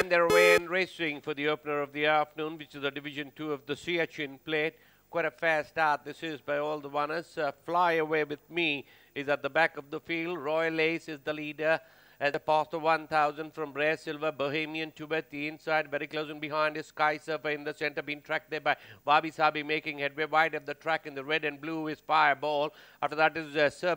and they're away and racing for the opener of the afternoon, which is the Division 2 of the Siachen Plate. Quite a fair start this is by all the runners. Uh, Fly Away With Me is at the back of the field. Royal Ace is the leader at the past of 1000 from Rare Silver, Bohemian Tube at the inside, very close and behind is Sky Surfer in the center, being tracked there by Wabi Sabi making headway wide of the track in the red and blue is Fireball. After that is uh, Sir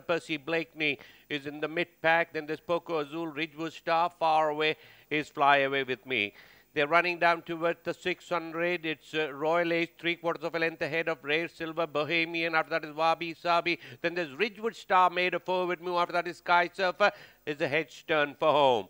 Percy Blakeney is in the mid pack. Then there's Poco Azul, Ridgewood Star, far away is Fly Away With Me. They're running down towards the 600. It's uh, Royal Ace, three quarters of a length ahead of Rare Silver, Bohemian. After that is Wabi Sabi. Then there's Ridgewood Star made a forward move. After that is Sky Surfer. Is a hedge turn for home.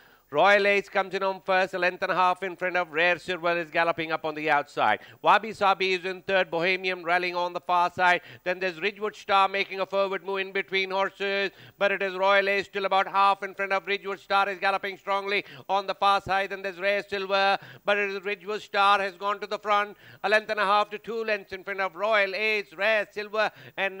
Royal Ace comes in on first, a length and a half in front of Rare Silver is galloping up on the outside. Wabi Sabi is in third, Bohemian rallying on the far side. Then there's Ridgewood Star making a forward move in between horses, but it is Royal Ace still about half in front of Ridgewood Star is galloping strongly on the far side. Then there's Rare Silver, but it is Ridgewood Star has gone to the front, a length and a half to two lengths in front of Royal Ace, Rare Silver, and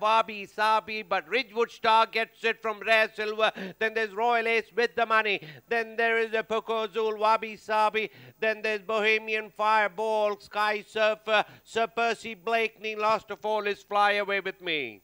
Wabi Sabi, but Ridgewood Star gets it from Rare Silver. Then there's Royal Ace with the money. Then there is a Poco Azul, Wabi Sabi. Then there's Bohemian Fireball, Sky Surfer, Sir Percy Blakeney. Last of all is Fly Away With Me.